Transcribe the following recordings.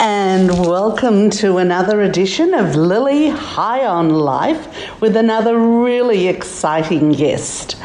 and welcome to another edition of Lily High on Life with another really exciting guest.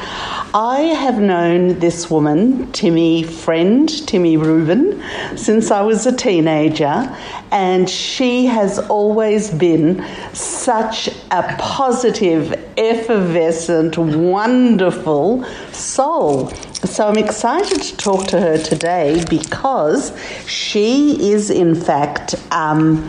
I have known this woman, Timmy Friend, Timmy Rubin, since I was a teenager, and she has always been such a positive, effervescent, wonderful soul. So I'm excited to talk to her today because she is, in fact, um,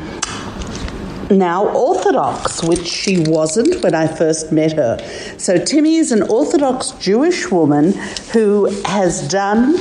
now Orthodox, which she wasn't when I first met her. So Timmy is an Orthodox Jewish woman who has done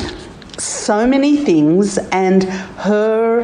so many things, and her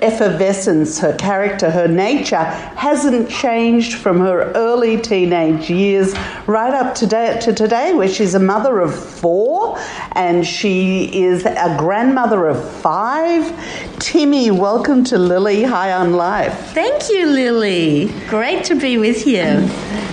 effervescence, her character, her nature hasn't changed from her early teenage years right up to, day, to today, where she's a mother of four and she is a grandmother of five. Timmy, welcome to Lily High on Life. Thank you, Lily. Great to be with you.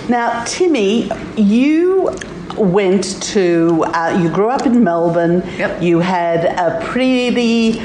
Now, Timmy, you went to, uh, you grew up in Melbourne. Yep. You had a pretty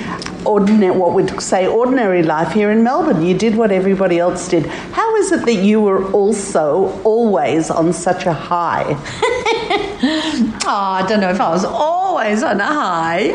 ordinary, what we'd say, ordinary life here in Melbourne. You did what everybody else did. How is it that you were also always on such a high? oh, I don't know if I was always on a high.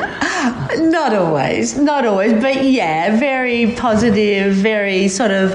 Not always, not always, but yeah, very positive, very sort of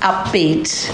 upbeat.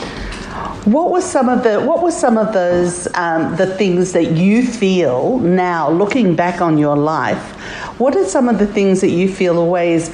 What were some of the What were some of those um, the things that you feel now, looking back on your life? What are some of the things that you feel always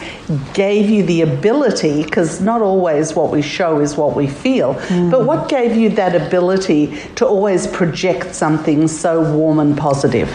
gave you the ability? Because not always what we show is what we feel, mm. but what gave you that ability to always project something so warm and positive?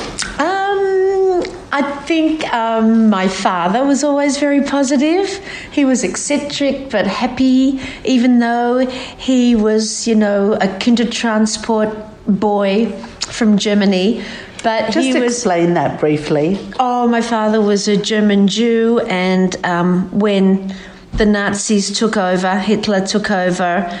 Um, I think um, my father was always very positive. He was eccentric but happy, even though he was, you know, a Kindertransport boy from Germany but just was, explain that briefly. Oh, my father was a German Jew, and um, when the Nazis took over, Hitler took over.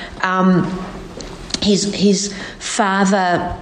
Um, his his father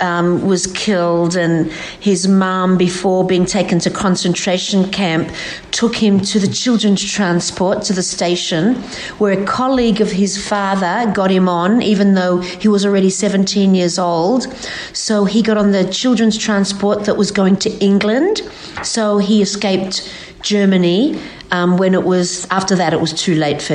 um, was killed, and his mom, before being taken to concentration camp, took him to the children's transport to the station, where a colleague of his father got him on, even though he was already 17 years old. So he got on the children's transport that was going to England. So he escaped Germany um, when it was after that it was too late for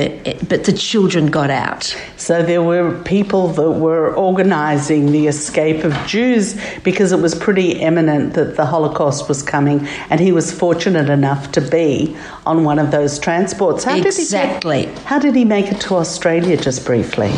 it, but the children got out. So there were people that were organising the escape of Jews because it was pretty eminent that the Holocaust was coming, and he was fortunate enough to be on one of those transports. How exactly. Did he, how did he make it to Australia? Just briefly.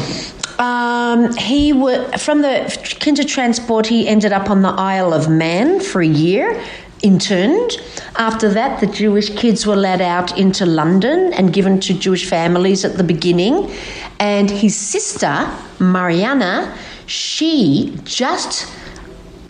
Um, he w- from the Kindertransport. He ended up on the Isle of Man for a year interned. After that, the Jewish kids were let out into London and given to Jewish families at the beginning. And his sister, Mariana, she just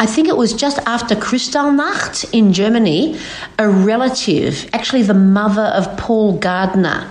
I think it was just after Kristallnacht in Germany, a relative, actually the mother of Paul Gardner,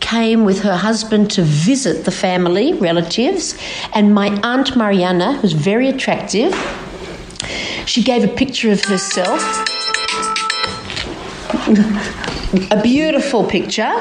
came with her husband to visit the family, relatives, and my aunt Mariana, who's very attractive, she gave a picture of herself a beautiful picture.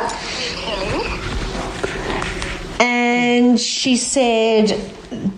And she said,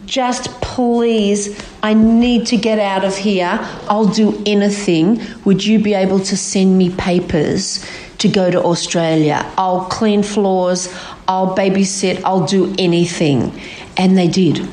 just please, I need to get out of here. I'll do anything. Would you be able to send me papers to go to Australia? I'll clean floors, I'll babysit, I'll do anything. And they did.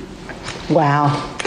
Wow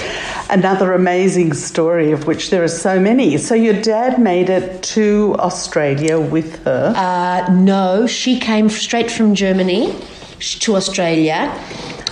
another amazing story of which there are so many. So your dad made it to Australia with her? Uh, no, she came straight from Germany to Australia.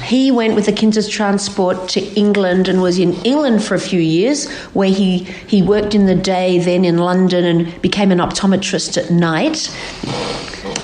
He went with the Kindertransport to England and was in England for a few years, where he, he worked in the day, then in London, and became an optometrist at night.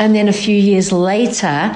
And then a few years later,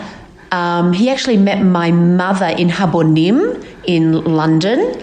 um, he actually met my mother in Habonim in London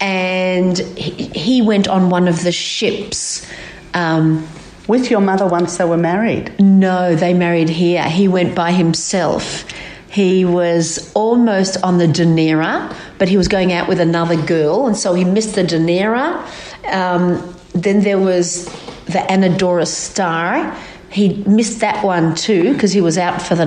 and he, he went on one of the ships. Um, with your mother once they were married? No, they married here. He went by himself. He was almost on the Dunera, but he was going out with another girl, and so he missed the Dunera. Um, then there was the Arandora Star, he missed that one too because he was out for the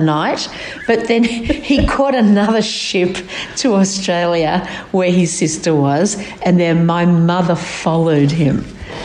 night. But then he caught another ship to Australia where his sister was, and then my mother followed him.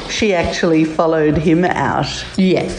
She actually followed him out. Yeah.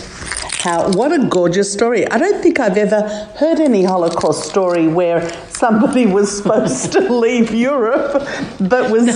How, what a gorgeous story. I don't think I've ever heard any Holocaust story where somebody was supposed to leave Europe but was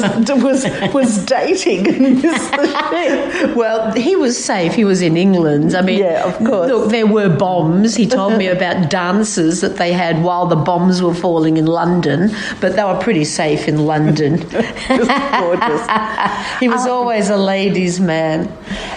was was dating and missed the ship. Well, he was safe. He was in England. I mean, Yeah, of course. Look, there were bombs. He told me about dances that they had while the bombs were falling in London, but they were pretty safe in London. Just gorgeous. he was um, always a ladies' man.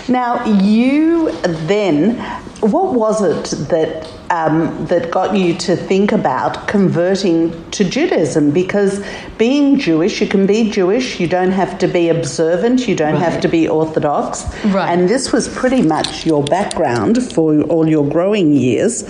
Now, you then, what was it that um, that got you to think about converting to Judaism? Because being Jewish, you can be Jewish. You don't have to be observant. You don't have to be Orthodox. Right. And this was pretty much your background for all your growing years.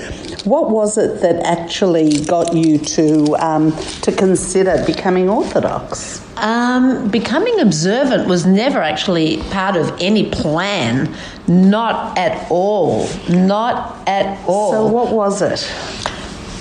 What was it that actually got you to um, to consider becoming Orthodox? Um, becoming observant was never actually part of any plan. Not at all. Not at all. So, what was it?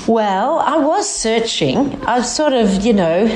Well, I was searching. I've sort of, you know,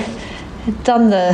done the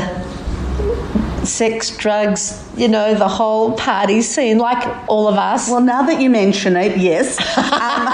sex, drugs, you know, the whole party scene, like all of us. Well, now that you mention it, yes. Um,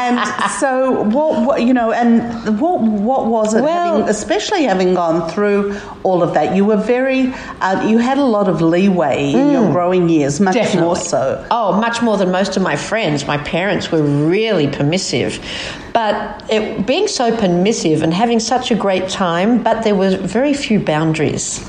and so, what, what, you know, and what, what was it? Well- having, especially having gone through all of that, you were very, uh, you had a lot of leeway in your growing years, much more so. Oh, much more than most of my friends. My parents were really permissive. But it, being so permissive and having such a great time, but there were very few boundaries.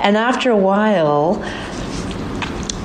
And after a while,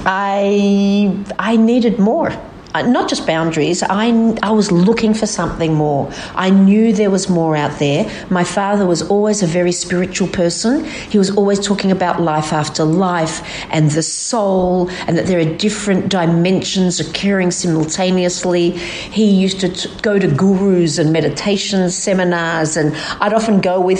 I I needed more. Uh, Not just boundaries. I, I was looking for something more. I knew there was more out there. My father was always a very spiritual person. He was always talking about life after life and the soul, and that there are different dimensions occurring simultaneously. He used to t- go to gurus and meditation seminars, and I'd often go with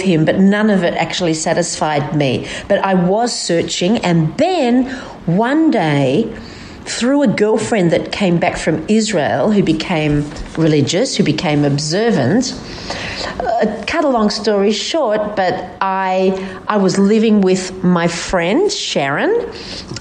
him, but none of it actually satisfied me. But I was searching, and then one day, through a girlfriend that came back from Israel who became religious, who became observant. Uh, cut a long story short, but I I was living with my friend Sharon,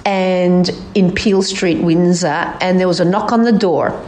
and in Peel Street, Windsor, and there was a knock on the door.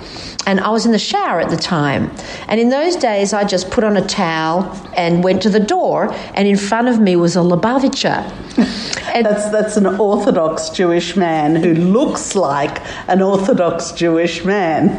And I was in the shower at the time. And in those days, I just put on a towel and went to the door, and in front of me was a Lubavitcher. That's, that's an Orthodox Jewish man who looks like an Orthodox Jewish man.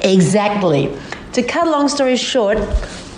Exactly. To cut a long story short,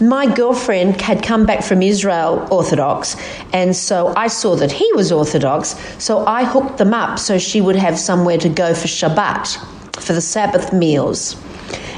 my girlfriend had come back from Israel Orthodox, and so I saw that he was Orthodox, so I hooked them up so she would have somewhere to go for Shabbat, for the Sabbath meals.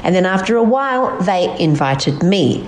And then after a while, they invited me.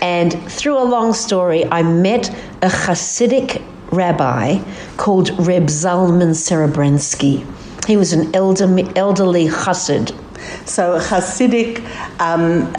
And through a long story, I met a Hasidic rabbi called Reb Zalman Serebrensky. He was an elder, elderly Hasid. So Hasidic um,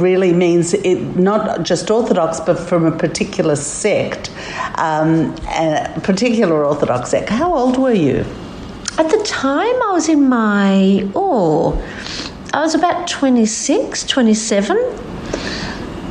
really means it, not just Orthodox, but from a particular sect, um, a particular Orthodox sect. How old were you? At the time, I was in my, oh, I was about 26, 27.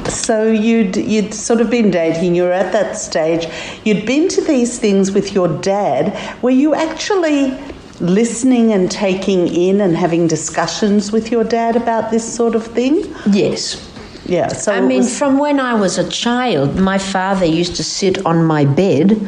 So you'd you'd sort of been dating. You were at that stage. You'd been to these things with your dad. Were you actually listening and taking in and having discussions with your dad about this sort of thing? Yes. Yeah. So I mean, was- from when I was a child, my father used to sit on my bed,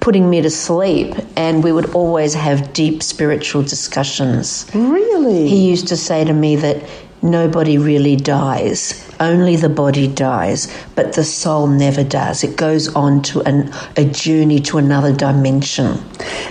putting me to sleep, and we would always have deep spiritual discussions. really. He used to say to me that nobody really dies, only the body dies, but the soul never does. It goes on to an, a journey to another dimension.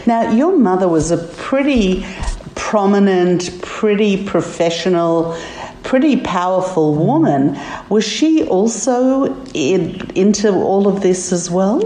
Now, your mother was a pretty prominent, pretty professional, pretty powerful woman. Was she also in, into all of this as well?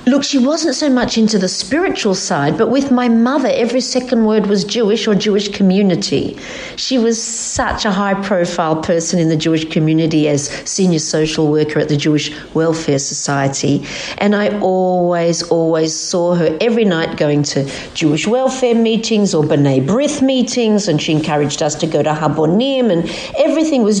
Look, she wasn't so much into the spiritual side, but with my mother, every second word was Jewish or Jewish community. She was such a high profile person in the Jewish community as senior social worker at the Jewish Welfare Society. And I always, always saw her every night going to Jewish welfare meetings or B'nai B'rith meetings, and she encouraged us to go to Habonim, and everything was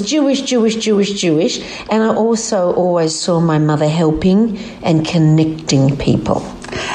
Jewish, Jewish, Jewish, Jewish. And I also always saw my mother helping and connecting people.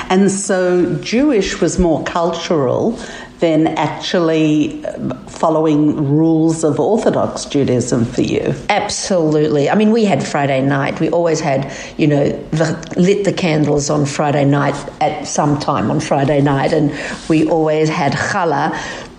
And so Jewish was more cultural than actually uh, following rules of Orthodox Judaism for you. Absolutely. I mean, we had Friday night. We always had, you know, the, lit the candles on Friday night at some time on Friday night, and we always had challah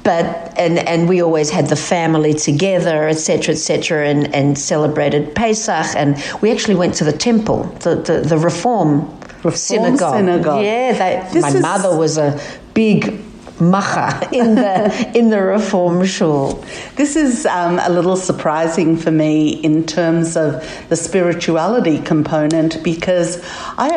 but and and we always had the family together, etc., etc., and and celebrated Pesach, and we actually went to the temple, the the, the Reform, Reform synagogue. synagogue. Yeah, they, my is- mother was a big macha in the in the Reform shul. This is um, a little surprising for me in terms of the spirituality component because I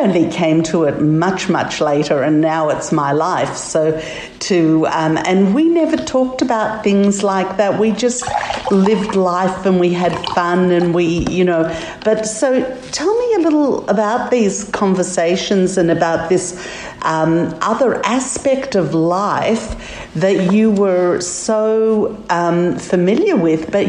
only came to it much, much later, and now it's my life. So, to um, and we never talked about things like that. We just lived life and we had fun and we, you know. But so, tell me a little about these conversations and about this um, other aspect of life that you were so um, familiar with, but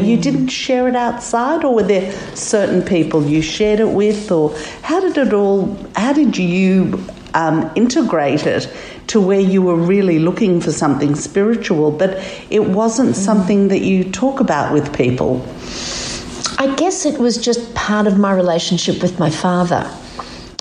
you didn't share it outside, or were there certain people you shared it with, or how did it all? How did you um, integrate it to where you were really looking for something spiritual, but it wasn't something that you talk about with people? I guess it was just part of my relationship with my father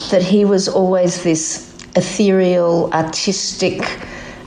that he was always this ethereal, artistic,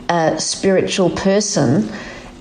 uh, spiritual person.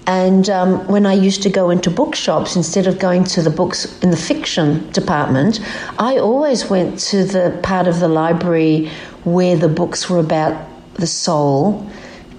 And um, when I used to go into bookshops, instead of going to the books in the fiction department, I always went to the part of the library where the books were about the soul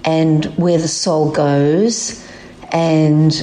and where the soul goes and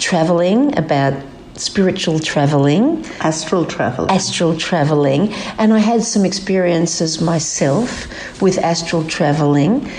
traveling, about spiritual traveling, Astral traveling, astral traveling, and I had some experiences myself with astral traveling,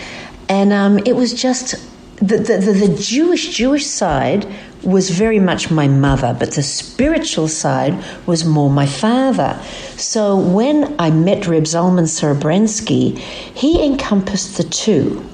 and um, it was just the, the, the, Jewish Jewish side was very much my mother, but the spiritual side was more my father. So when I met Reb Zalman Serebransky, he encompassed the two.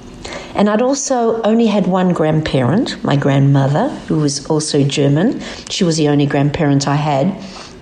And I'd also only had one grandparent, my grandmother, who was also German. She was the only grandparent I had.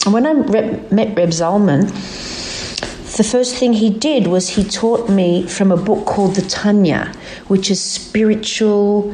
And when I rep- met Reb Zalman, the first thing he did was he taught me from a book called the Tanya, which is spiritual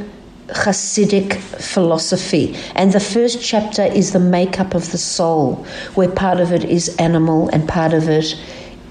Hasidic philosophy. And the first chapter is the makeup of the soul, where part of it is animal and part of it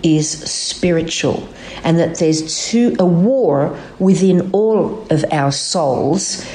is spiritual. And that there's two, a war within all of our souls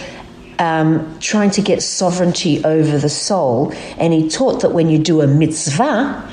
um, trying to get sovereignty over the soul. And he taught that when you do a mitzvah,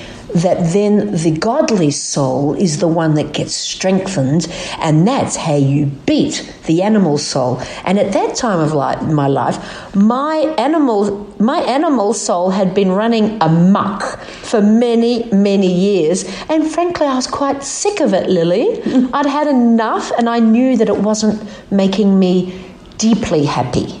that then the godly soul is the one that gets strengthened, and that's how you beat the animal soul. And at that time of life, my life, my animal, my animal soul had been running amok for many, many years, and frankly, I was quite sick of it, Lily. I'd had enough, and I knew that it wasn't making me deeply happy.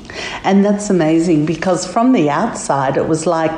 And that's amazing because from the outside, it was like,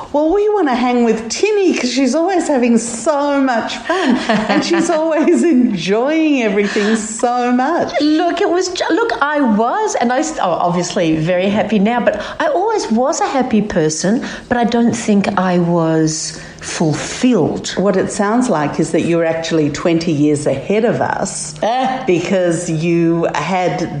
well, we want to hang with Timmy because she's always having so much fun and she's always enjoying everything so much. Look, it was. Look, I was, and I oh, obviously very happy now. But I always was a happy person. But I don't think I was fulfilled. What it sounds like is that you're actually 20 years ahead of us Ah. because you had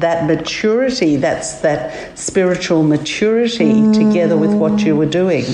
that maturity, that's that spiritual maturity together with what you were doing.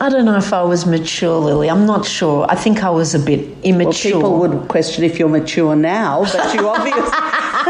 I don't know if I was mature, Lily. I'm not sure. I think I was a bit Well, immature. people would question if you're mature now, but you obviously,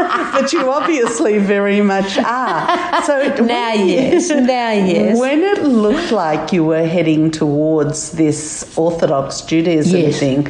but you obviously very much are. So now, when- yes. Now, yes. When it looked like you were heading towards this Orthodox Judaism Yes. thing,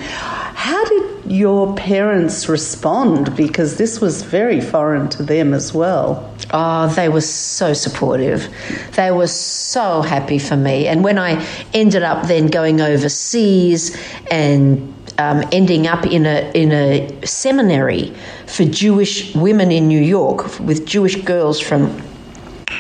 how did your parents respond? Because this was very foreign to them as well. Oh, they were so supportive. They were so happy for me. And when I ended up then going overseas and um, ending up in a in a seminary for Jewish women in New York with Jewish girls from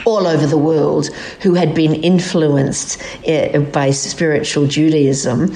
all over the world who had been influenced uh, by spiritual Judaism.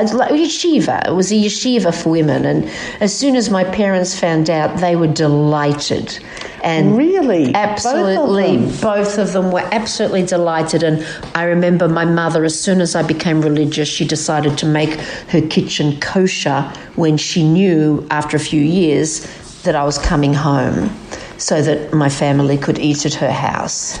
Yeshiva. It was a yeshiva for women. And as soon as my parents found out, they were delighted. And Really? absolutely, Both of both of them were absolutely delighted. And I remember my mother, as soon as I became religious, she decided to make her kitchen kosher when she knew after a few years that I was coming home so that my family could eat at her house.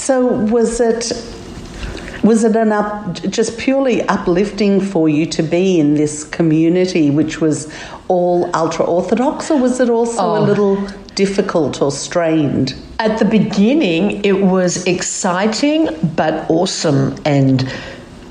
So was it was it an up just purely uplifting for you to be in this community which was all ultra orthodox or was it also a Oh. little difficult or strained? At the beginning, it was exciting but awesome and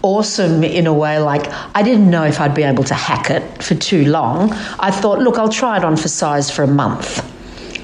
awesome in a way like I didn't know if I'd be able to hack it for too long. I thought, look, I'll try it on for size for a month.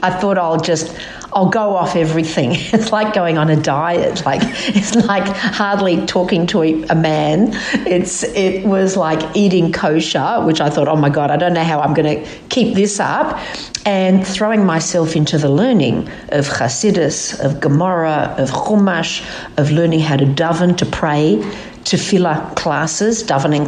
I thought I'll just I'll go off everything. It's like going on a diet. Like it's like hardly talking to a, man. It's it was like eating kosher, which I thought, oh my god, I don't know how I'm going to keep this up, and throwing myself into the learning of Hasidus, of Gemara, of Chumash, of learning how to daven, to pray, tefillah classes, davening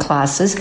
classes,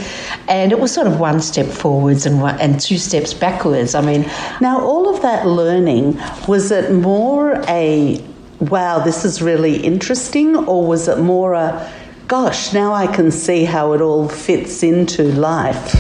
and it was sort of one step forwards and one, and two steps backwards. I mean, Now all of that learning was it more a wow this is really interesting or was it more a gosh now I can see how it all fits into life?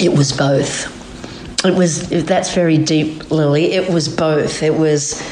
It was both. It was that's very deep, Lily. It was both. It was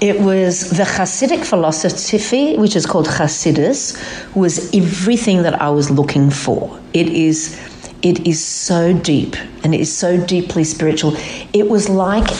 it was the Hasidic philosophy, which is called Hasidus, was everything that I was looking for. It is it is so deep and it is so deeply spiritual. It was like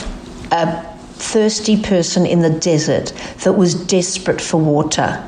a thirsty person in the desert that was desperate for water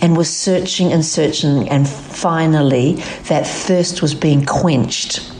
and was searching and searching and finally that thirst was being quenched.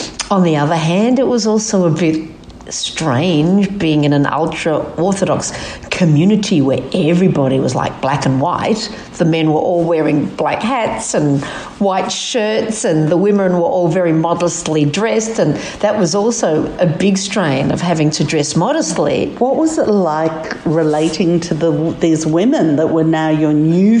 On the other hand, it was also a bit strange being in an ultra orthodox community where everybody was like black and white. The men were all wearing black hats and white shirts, and the women were all very modestly dressed, and that was also a big strain of having to dress modestly. What was it like relating to the these women that were now your new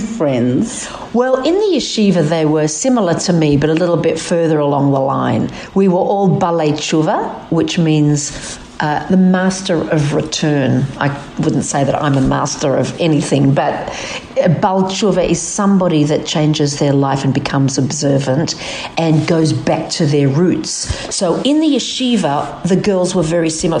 friends? Well, in the yeshiva, they were similar to me, but a little bit further along the line. We were all balei tshuva, which means uh, the master of return. I wouldn't say that I'm a master of anything, but tshuva is somebody that changes their life and becomes observant and goes back to their roots. So in the yeshiva, the girls were very similar.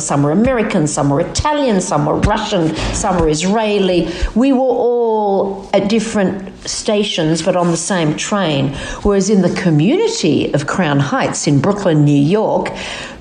Some were American, some were Italian, some were Russian, some were Israeli. We were all at different stations but on the same train. Whereas in the community of Crown Heights in Brooklyn, New York,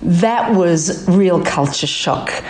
that was real culture shock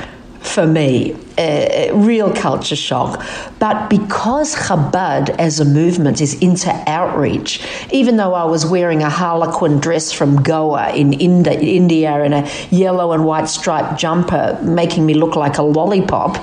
for me, uh, real culture shock. But because Chabad as a movement is into outreach, even though I was wearing a harlequin dress from Goa in India and a yellow and white striped jumper, making me look like a lollipop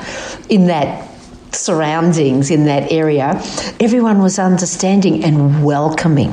in that surroundings in that area, everyone was understanding and welcoming.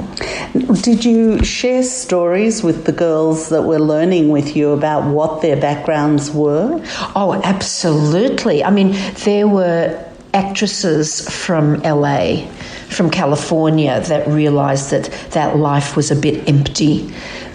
Did you share stories with the girls that were learning with you about what their backgrounds were? Oh, absolutely. I mean, there were actresses from LA, from California, that realized that that life was a bit empty.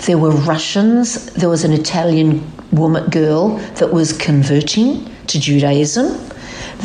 There were Russians, there was an Italian woman girl that was converting to Judaism.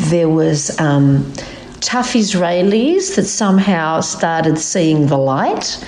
There was um, tough Israelis that somehow started seeing the light.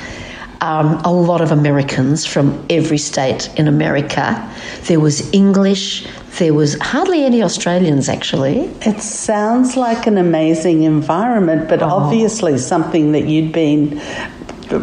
Um, a lot of Americans from every state in America. There was English. There was hardly any Australians, actually. It sounds like an amazing environment, but obviously something that you'd been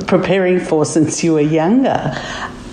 preparing for since you were younger.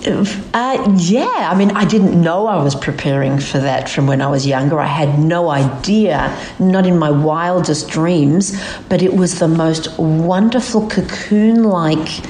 Uh, yeah, I mean, I didn't know I was preparing for that from when I was younger. I had no idea, not in my wildest dreams, but it was the most wonderful cocoon like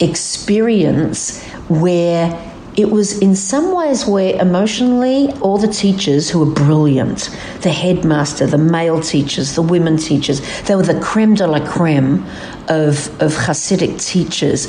experience where it was in some ways where emotionally all the teachers who were brilliant the headmaster the male teachers the women teachers they were the creme de la creme of, of Hasidic teachers,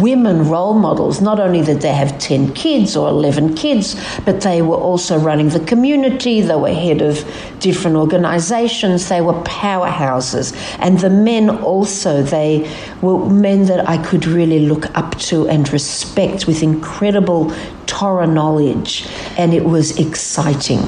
women role models. Not only did they have 10 kids or 11 kids, but they were also running the community, they were head of different organizations, they were powerhouses. And the men also, they were men that I could really look up to and respect with incredible Torah knowledge. And it was exciting.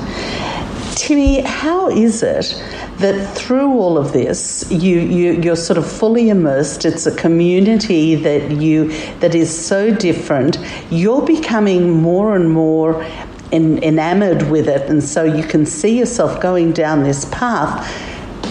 Timmy, how is it that through all of this, you, you you're sort of fully immersed? It's a community that you that is so different. You're becoming more and more en- enamored with it, and so you can see yourself going down this path.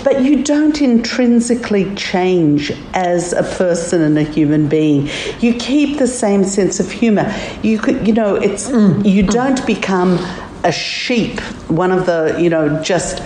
But you don't intrinsically change as a person and a human being. You keep the same sense of humor. You could, you know, it's mm. you don't become a sheep, one of the, you know, just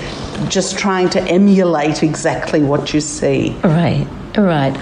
just trying to emulate exactly what you see. Right, right.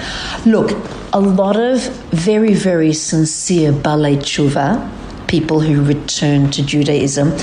Look, a lot of very, very sincere Balei Tshuva, people who return to Judaism,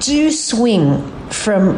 do swing from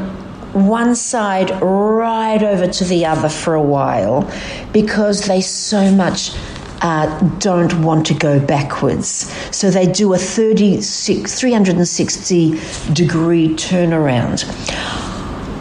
one side right over to the other for a while because they so much uh, don't want to go backwards. So they do a 36, 360 degree turnaround.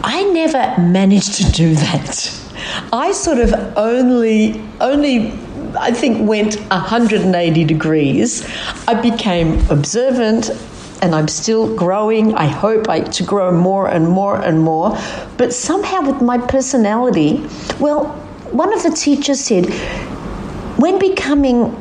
I never managed to do that. I sort of only, only, I think, went 180 degrees. I became observant and I'm still growing. I hope I, to grow more and more and more. But somehow, with my personality, well, one of the teachers said, when becoming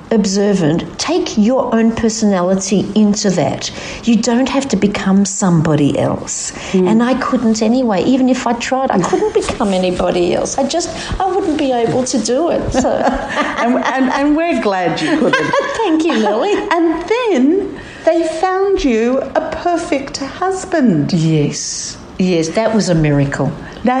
observant, take your own personality into that. You don't have to become somebody else. Mm. And I couldn't anyway. Even if I tried, I couldn't become anybody else. I just, I wouldn't be able to do it. So. and, and, and we're glad you couldn't. Thank you, Lily. and then they found you a perfect husband. Yes. Yes, that was a miracle. Now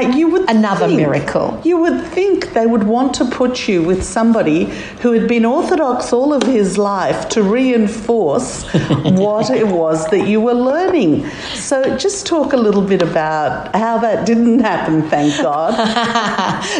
you would another think, miracle. You would think they would want to put you with somebody who had been Orthodox all of his life to reinforce what it was that you were learning. So just talk a little bit about how that didn't happen. Thank God.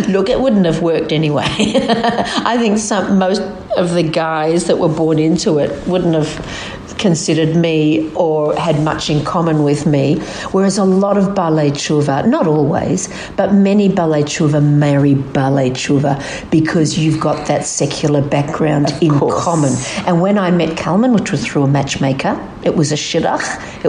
Look, it wouldn't have worked anyway. I think some most of the guys that were born into it wouldn't have considered me or had much in common with me, whereas a lot of balei Tshuva, not always, but many balei Tshuva marry balei Tshuva because you've got that secular background of in course. common. And when I met Kalman, which was through a matchmaker, it was a shidduch, it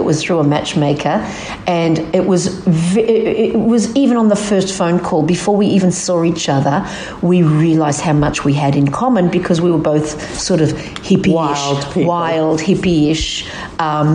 was through a matchmaker, and it was, it was even on the first phone call, before we even saw each other, we realized how much we had in common because we were both sort of hippie wild, wild hippie ish, um,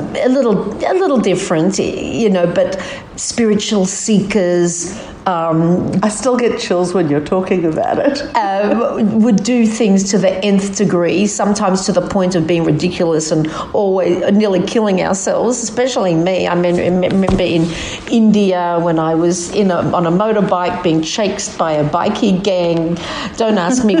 a little a little different, you know, but spiritual seekers. Um, I still get chills when you're talking about it. uh, would do things to the nth degree, sometimes to the point of being ridiculous and always nearly killing ourselves. Especially me. I mean, remember in India when I was in a, on a motorbike being chased by a bikie gang. Don't ask me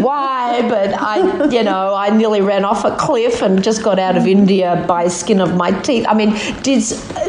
why, but I, you know, I nearly ran off a cliff and just got out of India by skin of my teeth. I mean, did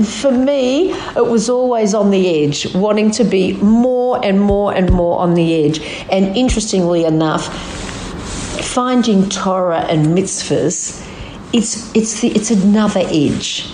for me it was always on the edge, wanting to be more and more and more on the edge. And interestingly enough, finding Torah and mitzvahs, it's it's the, it's another edge,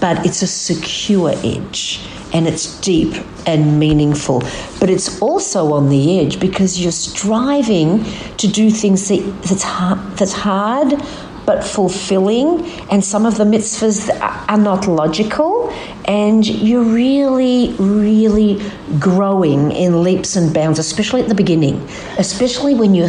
but it's a secure edge and it's deep and meaningful. But it's also on the edge because you're striving to do things that, that's hard, that's hard but fulfilling, and some of the mitzvahs are not logical, and you're really, really growing in leaps and bounds, especially at the beginning, especially when you're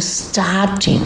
starting.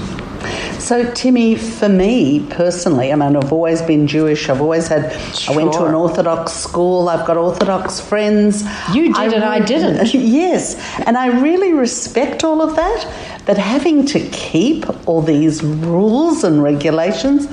So, Timmy, for me personally, I mean, I've always been Jewish. I've always had, sure. I went to an Orthodox school. I've got Orthodox friends. You did, I and I didn't. Yes. And I really respect all of that. But having to keep all these rules and regulations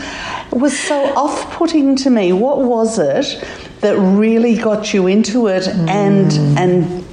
was so off putting to me. What was it that really got you into it mm. and, and,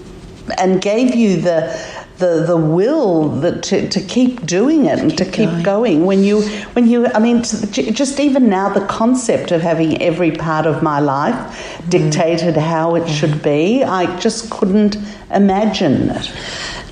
and gave you the the, the will that to, to keep doing it and to keep going. going when you when you I mean just even now the concept of having every part of my life mm. dictated how it should mm. be I just couldn't imagine it.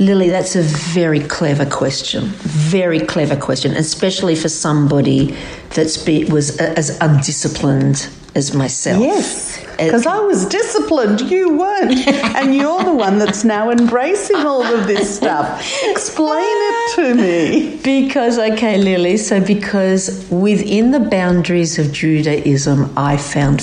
Lily, that's a very clever question. Very clever question, especially for somebody that's be, was a- as undisciplined as myself. Yes, because I was disciplined, you weren't, and you're the one that's now embracing all of this stuff. Explain it to me. Because, okay, Lily, so because within the boundaries of Judaism, I found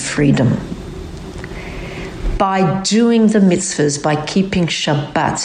freedom. By doing the mitzvahs, by keeping Shabbat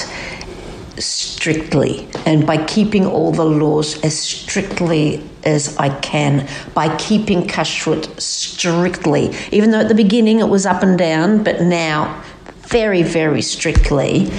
strictly, and by keeping all the laws as strictly as I can, by keeping kashrut strictly, even though at the beginning it was up and down, but now very, very strictly,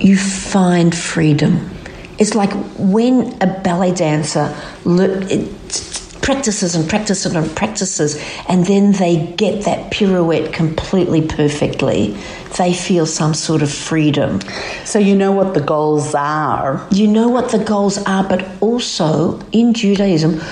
you find freedom. It's like when a ballet dancer it practices and practices and practices, and then they get that pirouette completely perfectly. They feel some sort of freedom. So you know what the goals are. You know what the goals are, but also in Judaism,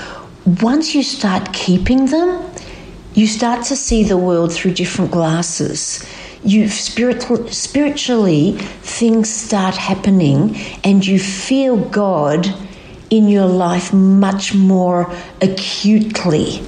once you start keeping them, you start to see the world through different glasses. You spiritual, spiritually things start happening, and you feel God in your life much more acutely.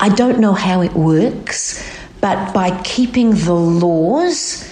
I don't know how it works, but by keeping the laws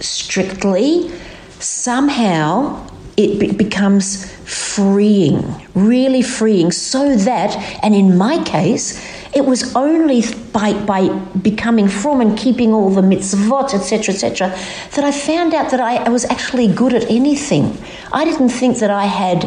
strictly, somehow it becomes freeing, really freeing, so that, and in my case, it was only by, by becoming frum and keeping all the mitzvot, etc., etc., that I found out that I, I was actually good at anything. I didn't think that I had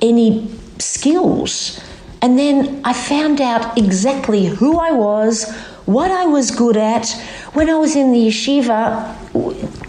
any skills. And then I found out exactly who I was, what I was good at. When I was in the yeshiva,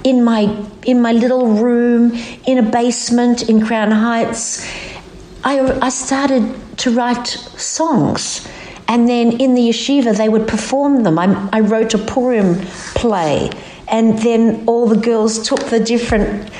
in my in my little room in a basement in Crown Heights, I, I started to write songs. And then in the yeshiva, they would perform them. I, I wrote a Purim play, and then all the girls took the different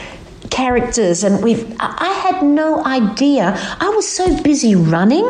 characters, and we. I had no idea. I was so busy running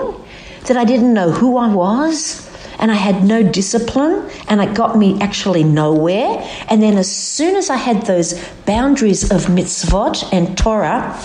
that I didn't know who I was, and I had no discipline, and it got me actually nowhere. And then, as soon as I had those boundaries of mitzvot and Torah,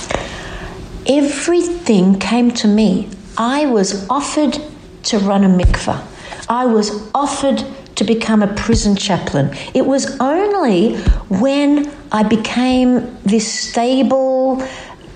everything came to me. I was offered to run a mikveh. I was offered to become a prison chaplain. It was only when I became this stable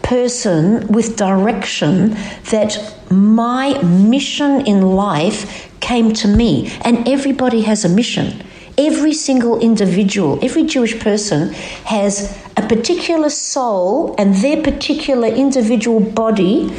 person with direction that my mission in life came to me. And everybody has a mission. Every single individual, every Jewish person has a particular soul and their particular individual body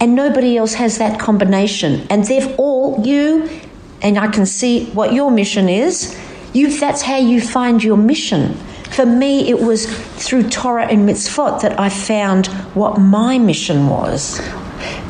and nobody else has that combination. And they've all, you, and I can see what your mission is, you, that's how you find your mission. For me, it was through Torah and mitzvot that I found what my mission was.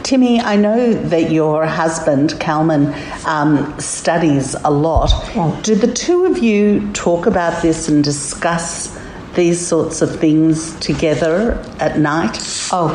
Timmy, I know that your husband, Kalman, um, studies a lot. Oh. Do the two of you talk about this and discuss these sorts of things together at night? Oh,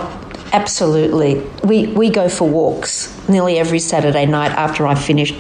absolutely. We, we go for walks nearly every Saturday night after I finish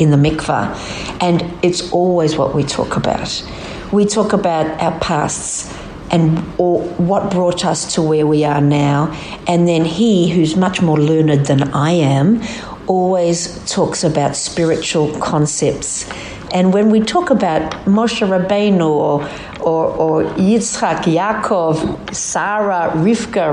in the mikveh, and it's always what we talk about. We talk about our pasts and or what brought us to where we are now, and then he, who's much more learned than I am, always talks about spiritual concepts. And when we talk about Moshe Rabbeinu or, or, or Yitzchak, Yaakov, Sarah, Rivka,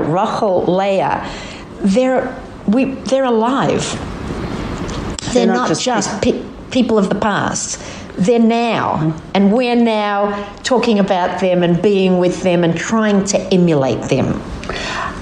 Rachel, Leah, they're, we, they're alive. They're, They're not, not just, just pe- people of the past. They're now. And we're now talking about them and being with them and trying to emulate them.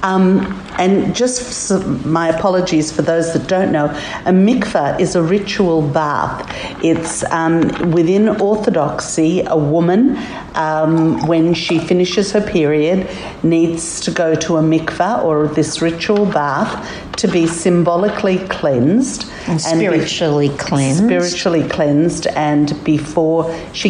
Um, and just my apologies for those that don't know, a mikveh is a ritual bath. It's um, within Orthodoxy, a woman, um, when she finishes her period, needs to go to a mikveh or this ritual bath to be symbolically cleansed And be- spiritually cleansed. spiritually cleansed, and before she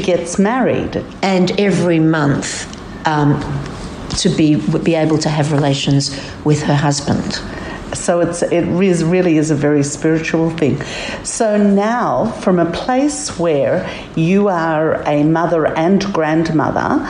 gets married. and every month um, to be be able to have relations with her husband. So it's it is, really is a very spiritual thing. So now, from a place where you are a mother and grandmother,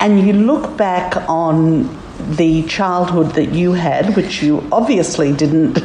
and you look back on the childhood that you had, which you obviously didn't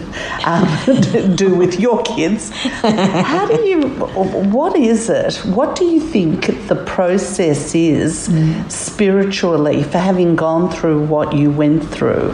um, do with your kids, how do you, what is it? What do you think the process is mm. spiritually for having gone through what you went through?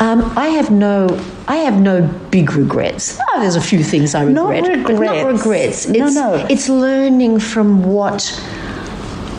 Um, I have no I have no big regrets. Oh, there's a few things I regret, not regrets. not regrets. It's, no, no. It's learning from what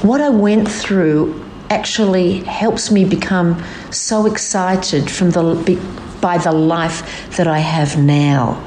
what I went through actually helps me become so excited from the by the life that I have now.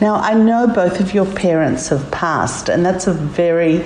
Now I know both of your parents have passed, and that's a very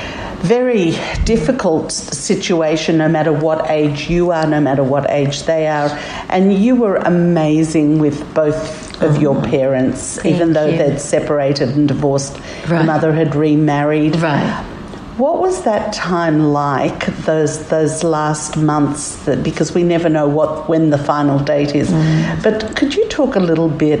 very difficult situation no matter what age you are, no matter what age they are. And you were amazing with both of oh, your parents, even though you. they'd separated and divorced. Right. The mother had remarried. Right. What was that time like? Those those last months, that, because we never know what when the final date is. Mm. But could you talk a little bit,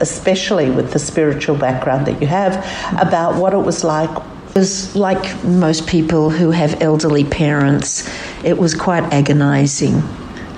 especially with the spiritual background that you have, about what it was like was like most people who have elderly parents, it was quite agonizing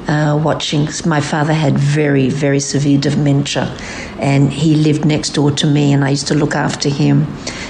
uh, watching. My father had very, very severe dementia, and he lived next door to me, and I used to look after him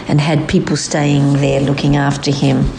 and had people staying there looking after him.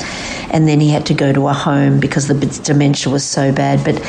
And then he had to go to a home because the dementia was so bad. But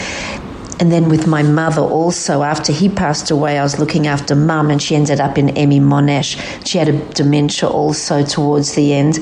and then with my mother also, after he passed away, I was looking after mum, and she ended up in ME Monash. She had a dementia also towards the end.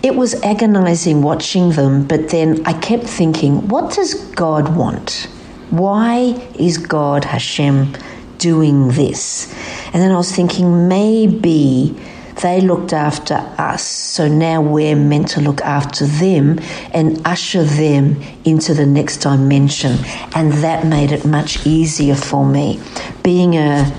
It was agonizing watching them, but then I kept thinking, what does God want? Why is God, Hashem, doing this? And then I was thinking, maybe they looked after us, so now we're meant to look after them and usher them into the next dimension. And that made it much easier for me. Being a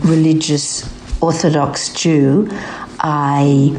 religious Orthodox Jew, I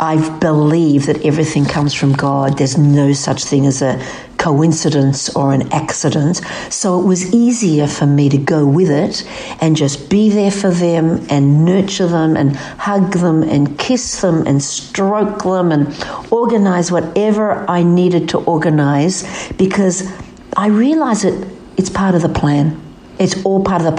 I believe that everything comes from God. There's no such thing as a coincidence or an accident. So it was easier for me to go with it and just be there for them and nurture them and hug them and kiss them and stroke them and organize whatever I needed to organize because I realize that it's part of the plan. It's all part of the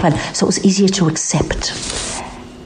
plan. So it was easier to accept.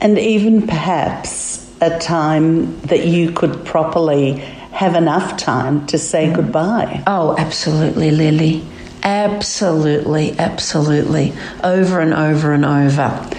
And even perhaps a time that you could properly have enough time to say mm. goodbye. Oh, absolutely, Lily. Absolutely, absolutely. Over and over and over.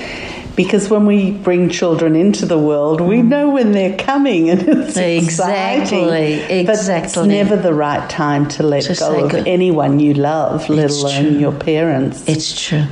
Because when we bring children into the world, we mm. know when they're coming, and it's exactly, exciting. exactly. But it's never the right time to let to go of good. anyone you love, let it's alone true. your parents. It's true.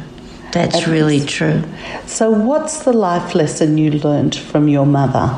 That's really true. So, what's the life lesson you learned from your mother?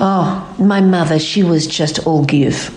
Oh, my mother, she was just all give.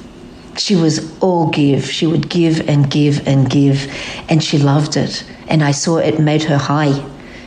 She was all give. She would give and give and give, and she loved it. And I saw it made her high.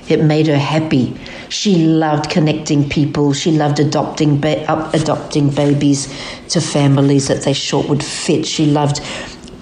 It made her happy. She loved connecting people. She loved adopting ba- adopting babies to families that they thought would fit. She loved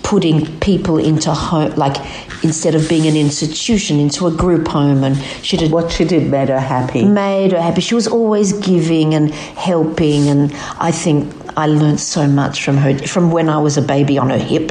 putting people into home, like instead of being an institution, into a group home. And she did what she did made her happy. Made her happy. She was always giving and helping, and I think I learned so much from her from when I was a baby on her hip.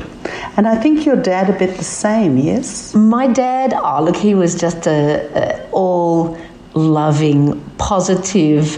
And I think your dad a bit the same, yes. My dad, oh look, he was just a, a all loving, positive,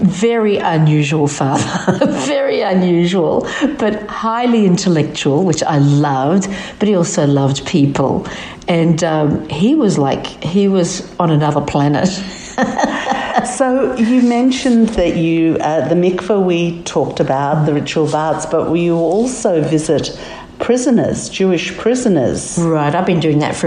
very unusual father, very unusual, but highly intellectual, which I loved, but he also loved people. And um, he was like, he was on another planet. so you mentioned that you, uh, the mikveh we talked about, the ritual baths, but you also visit prisoners, Jewish prisoners. Right, I've been doing that for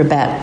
about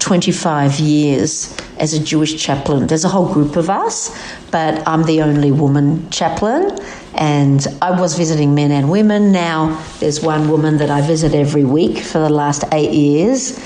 25 years as a Jewish chaplain. There's a whole group of us, but I'm the only woman chaplain. And I was visiting men and women. Now there's one woman that I visit every week for the last eight years.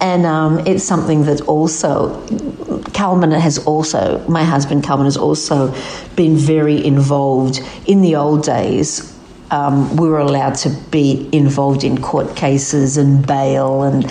And um, it's something that also, Kalman has also, my husband Kalman has also been very involved in the old days um, we were allowed to be involved in court cases and bail. And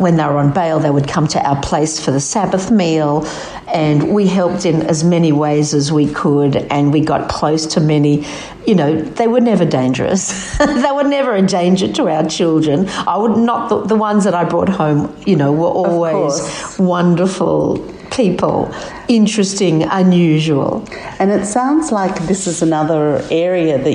when they were on bail, they would come to our place for the Sabbath meal. And we helped in as many ways as we could. And we got close to many. You know, they were never dangerous. they were never a danger to our children. I would not, the, the ones that I brought home, you know, were always wonderful people, interesting, unusual. And it sounds like this is another area that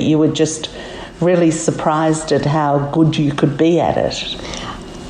you were just really surprised at how good you could be at it.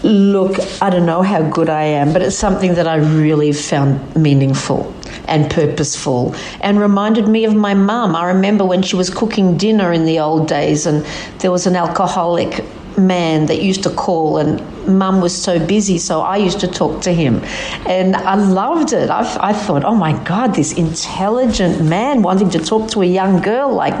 Look, I don't know how good I am, but it's something that I really found meaningful and purposeful and reminded me of my mum. I remember when she was cooking dinner in the old days and there was an alcoholic man that used to call, and mum was so busy, so I used to talk to him. And I loved it. I, I, thought, oh my God, this intelligent man wanting to talk to a young girl like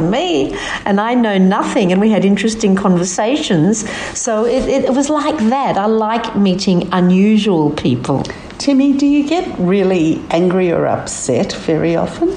me, and I know nothing. And we had interesting conversations. So it, it, it was like that. I like meeting unusual people. Timmy, do you get really angry or upset very often?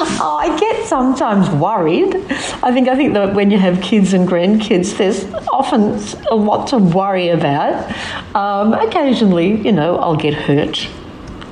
Oh, I get sometimes worried. I think I think that when you have kids and grandkids, there's often a lot to worry about. Um, occasionally, you know, I'll get hurt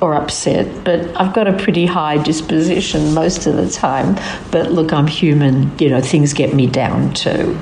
or upset, but I've got a pretty high disposition most of the time. But look, I'm human. You know, things get me down too.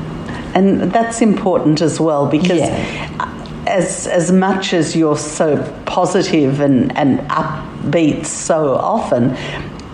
And that's important as well because. Yeah. As, as much as you're so positive and, and upbeat so often,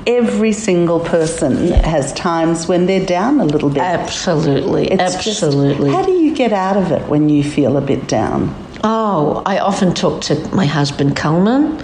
every single person yeah. has times when they're down a little bit. Absolutely, it's absolutely. Just, how do you get out of it when you feel a bit down? Oh, I often talk to my husband, Kalman,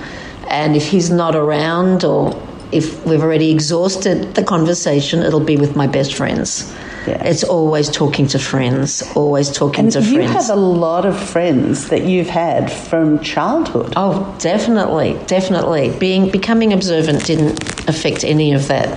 and if he's not around or if we've already exhausted the conversation, it'll be with my best friends. Yeah. It's always talking to friends, always talking and to friends. You have a lot of friends that you've had from childhood. Oh, definitely, definitely. Being becoming observant didn't affect any of that.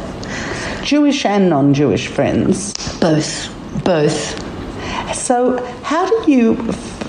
Jewish and non-Jewish friends. Both, both. So, how do you?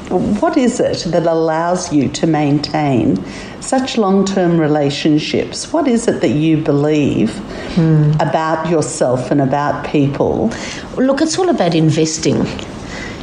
What is it that allows you to maintain such long term relationships? What is it that you believe hmm. about yourself and about people? Look, it's all about investing.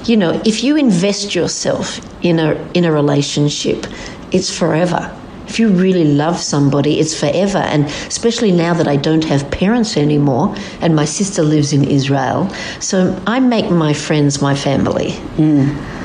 You know, if you invest yourself in a, in a relationship, it's forever. If you really love somebody, it's forever. And especially now that I don't have parents anymore and my sister lives in Israel. So I make my friends my family. Mm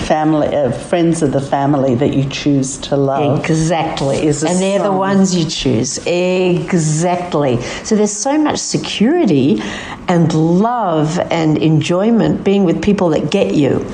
family, uh, friends of the family that you choose to love. Exactly. and they're the ones you choose. Exactly. So there's so much security and love and enjoyment being with people that get you.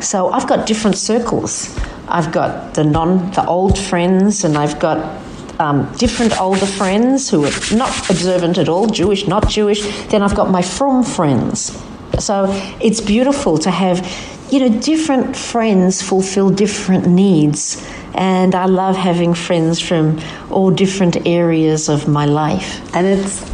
So I've got different circles. I've got the non, the old friends, and I've got um, different older friends who are not observant at all, Jewish, not Jewish. Then I've got my frum friends. So it's beautiful to have you know, different friends fulfill different needs. And I love having friends from all different areas of my life. And it's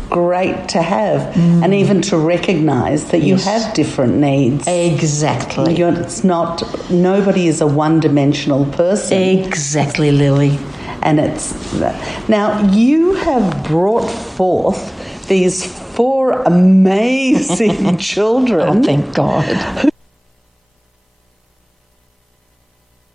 great to have, mm. and even to recognize that you have different needs. Exactly. You're, it's not, nobody is a one dimensional person. Exactly, Lily. And it's, now you have brought forth these four amazing children. Oh, thank God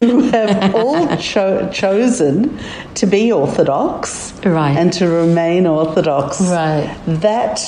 who have all cho- chosen to be Orthodox right. and to remain Orthodox. Right. That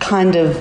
kind of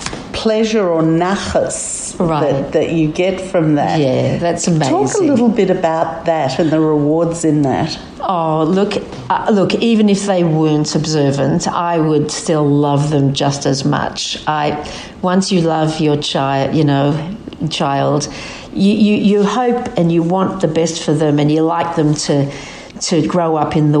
pleasure or nachas right. that, that you get from that. Yeah, that's amazing. Talk a little bit about that and the rewards in that. Oh, look, uh, look, even if they weren't observant, I would still love them just as much. I once you love your child, you know, child, you, you, you hope and you want the best for them and you like them to to grow up in the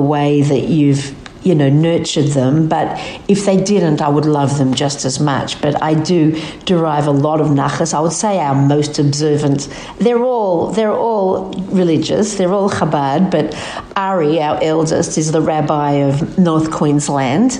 way that you've you know nurtured them. But if they didn't i would love them just as much. But i do derive a lot of nachas. I would say our most observant they're all they're all religious. They're all chabad. But ari our eldest is the rabbi of north queensland.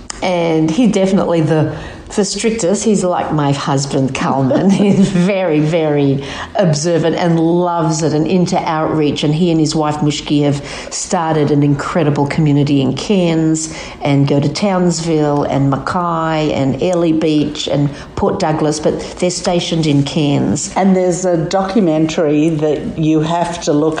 And he's definitely the the strictest. He's like my husband, Kalman. He's very, very observant and loves it and into outreach. And he and his wife, Mushki, have started an incredible community in Cairns and go to Townsville and Mackay and Airlie Beach and Port Douglas, but they're stationed in Cairns. And there's a documentary that you have to look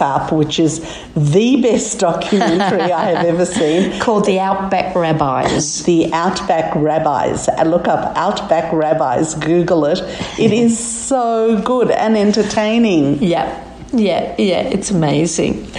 up, which is the best documentary I have ever seen. Called The Outback Rabbis. The Outback Rabbis. Look up Outback Rabbis, Google it. It is so good and entertaining. Yeah. Yeah, yeah, it's amazing.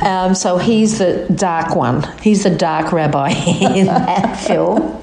Um, so he's the dark one. He's the dark rabbi in that film.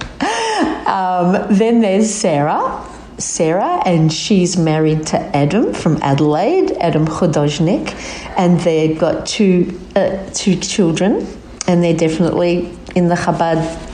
Um, then there's Sarah. Sarah, and she's married to Adam from Adelaide, Adam Chodoznik, and they've got two uh, two children, and they're definitely in the Chabad.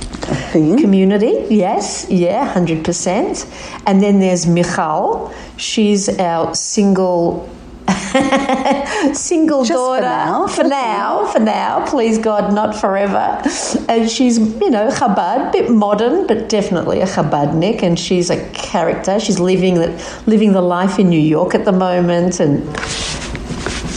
Community. Yes, yeah, hundred percent. And then there's Michal. She's our single. single Just for daughter now. for now for now please god not forever and she's you know chabad bit modern but definitely a chabadnik and she's a character she's living the living the life in new york at the moment and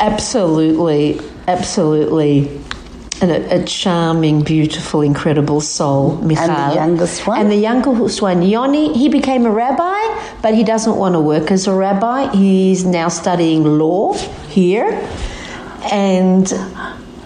absolutely absolutely and a, a charming, beautiful, incredible soul, Michal. And the youngest one? And the youngest one, Yoni, he became a rabbi, but he doesn't want to work as a rabbi. He's now studying law here. And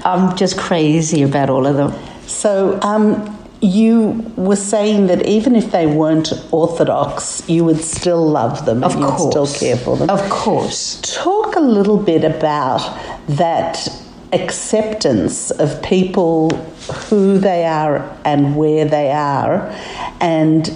I'm just crazy about all of them. So, um, you were saying that even if they weren't Orthodox, you would still love them Of and you'd still care for them. Of course. Talk a little bit about that acceptance of people who they are and where they are, and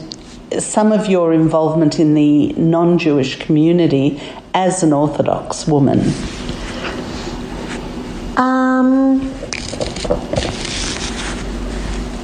some of your involvement in the non Jewish community as an Orthodox woman. Um,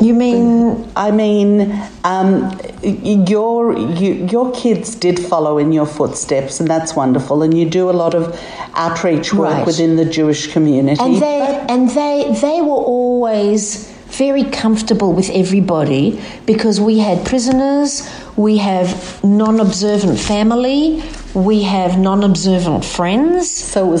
you mean I mean, um, your you, your kids did follow in your footsteps, and that's wonderful. And you do a lot of outreach work Right. within the Jewish community. and they but- and they they were always very comfortable with everybody because we had prisoners we have non-observant family we have non-observant friends So it was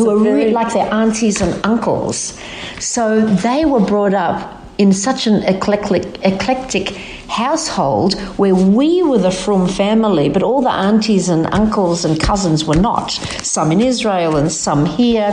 who are very- re- like their aunties and uncles so they were brought up in such an eclectic eclectic household where we were the frum family but all the aunties and uncles and cousins were not some in Israel and some here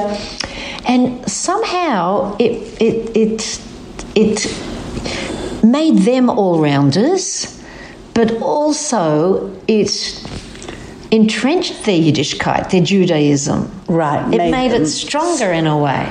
and somehow it it it it made them all rounders, but also it entrenched their Yiddishkeit, their Judaism. Right, It made made, it stronger in a way.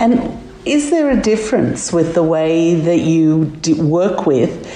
And is there a difference with the way that you work with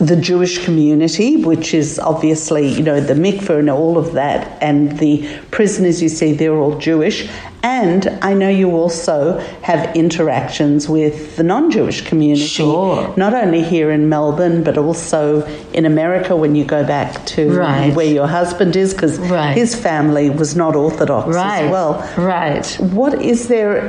the Jewish community, which is obviously, you know, the mikveh and all of that, and the prisoners you see, they're all Jewish. And I know you also have interactions with the non Jewish community. Sure. Not only here in Melbourne, but also in America when you go back to Right. where your husband is, because Right. his family was not Orthodox Right. as well. Right. What is there?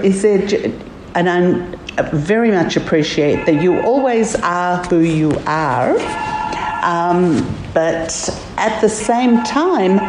Is there? And I'm very much appreciate that you always are who you are, um, but at the same time,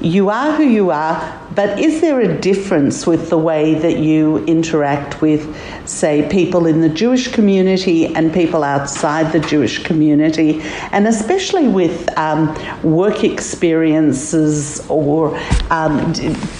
you are who you are. But is there a difference with the way that you interact with, say, people in the Jewish community and people outside the Jewish community, and especially with um, work experiences or um,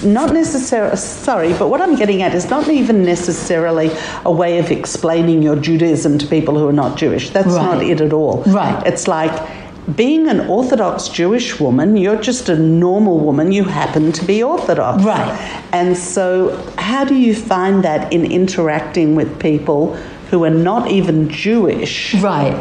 not necessarily, sorry, but what I'm getting at is not even necessarily a way of explaining your Judaism to people who are not Jewish. That's not it at all. Right. It's like being an Orthodox Jewish woman, you're just a normal woman, you happen to be Orthodox. Right. And so, how do you find that in interacting with people who are not even Jewish? Right.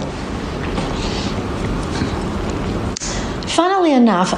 Funnily enough,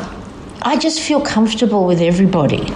I just feel comfortable with everybody.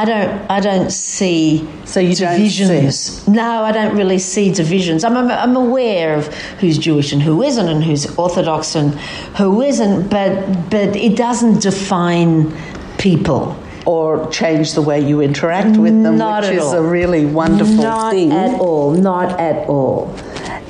I don't. I don't see So you don't divisions. No, I don't really see divisions. I'm, I'm, I'm aware of who's Jewish and who isn't, and who's Orthodox and who isn't. But but it doesn't define people. Or change the way you interact with them, Not which is all. a really wonderful Not thing. Not at all. Not at all.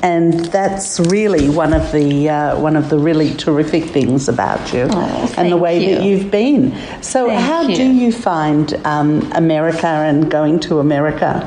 And that's really one of the uh, one of the really terrific things about you Oh, and the way that you. you've been. So, Thank how you. do you find um, America and going to America?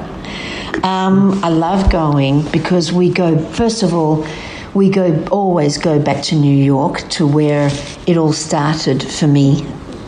Um, I love going because we go, first of all, we go always go back to New York to where it all started for me.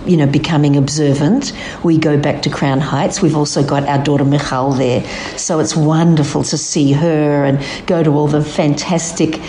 You know, becoming observant. We go back to Crown Heights. We've also got our daughter Michal there. So it's wonderful to see her and go to all the fantastic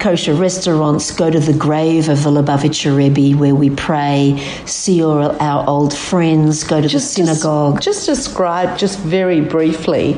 kosher restaurants, go to the grave of the Lubavitcher Rebbe where we pray, see all our old friends, go to the des- synagogue. just describe, just very briefly,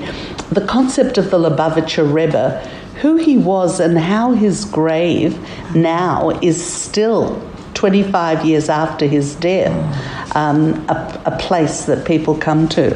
the concept of the Lubavitcher Rebbe, who he was, and how his grave now is still 25 years after his death, um, a, a place that people come to.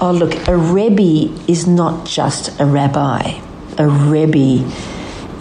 Oh, look, a Rebbe is not just a rabbi. A Rebbe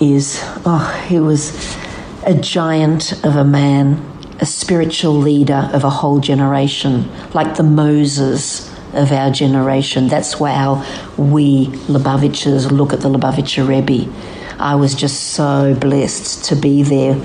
is, oh, he was a giant of a man, a spiritual leader of a whole generation, like the Moses of our generation. That's how we Lubavitchers look at the Lubavitcher Rebbe. I was just so blessed to be there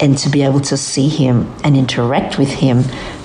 and to be able to see him and interact with him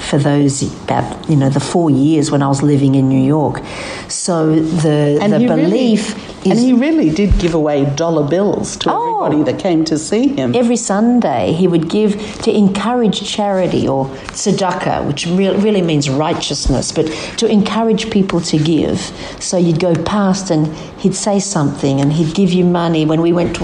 for those about you know the four years when I was living in New York. So the the belief really, and he really did give away dollar bills to Oh. everybody that came to see him. every Sunday he would give to encourage charity or tzedakah, which re- really means righteousness, but to encourage people to give. So you'd go past and he'd say something and he'd give you money. When we went to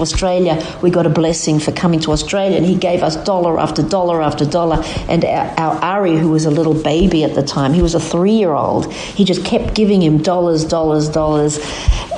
Australia, we got a blessing for coming to Australia and he gave us dollar after dollar after dollar. And our, our Ari, who was a little baby at the time, he was a three year old, he just kept giving him dollars, dollars, dollars.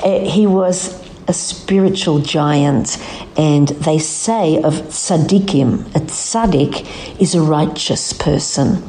Uh, he was a spiritual giant, and they say of tzaddikim, a tzaddik is a righteous person,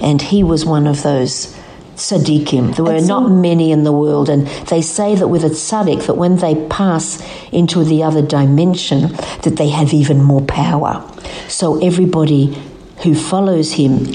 and he was one of those tzaddikim. There were not many in the world, and they say that with a tzaddik, that when they pass into the other dimension, that they have even more power. So everybody who follows him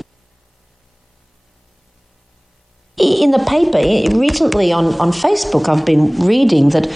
in the paper recently on, on Facebook, I've been reading that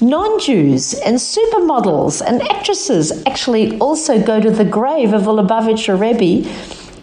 non Jews and supermodels and actresses actually also go to the grave of the Lubavitcher Rebbe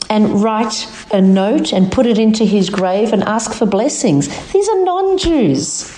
and write a note and put it into his grave and ask for blessings. These are non Jews.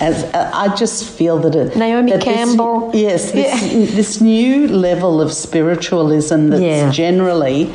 As uh, I just feel that it, Naomi that this- Campbell. yes, this, this new level of spiritualism that's Yeah. generally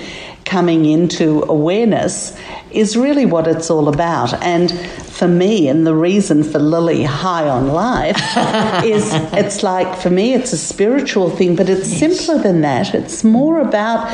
coming into awareness is really what it's all about. And for me, and the reason for Lily High on Life is it's like for me, it's a spiritual thing, but it's simpler than that. It's more about.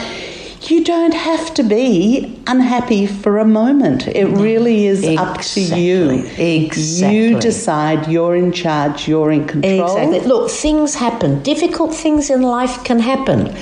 You don't have to be unhappy for a moment. It really is up to you. Exactly. Exactly. You decide you're in charge, you're in control. Exactly. Look, things happen. Difficult things in life can happen.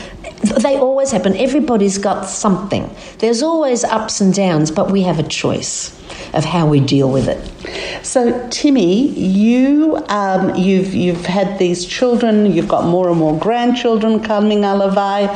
They always happen. Everybody's got something. There's always ups and downs, but we have a choice of how we deal with it. So, Timmy, you um, you've you've had these children. You've got more and more grandchildren coming. Alavai,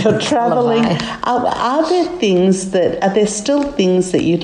you're traveling. Are, are there things that are there still things that you'd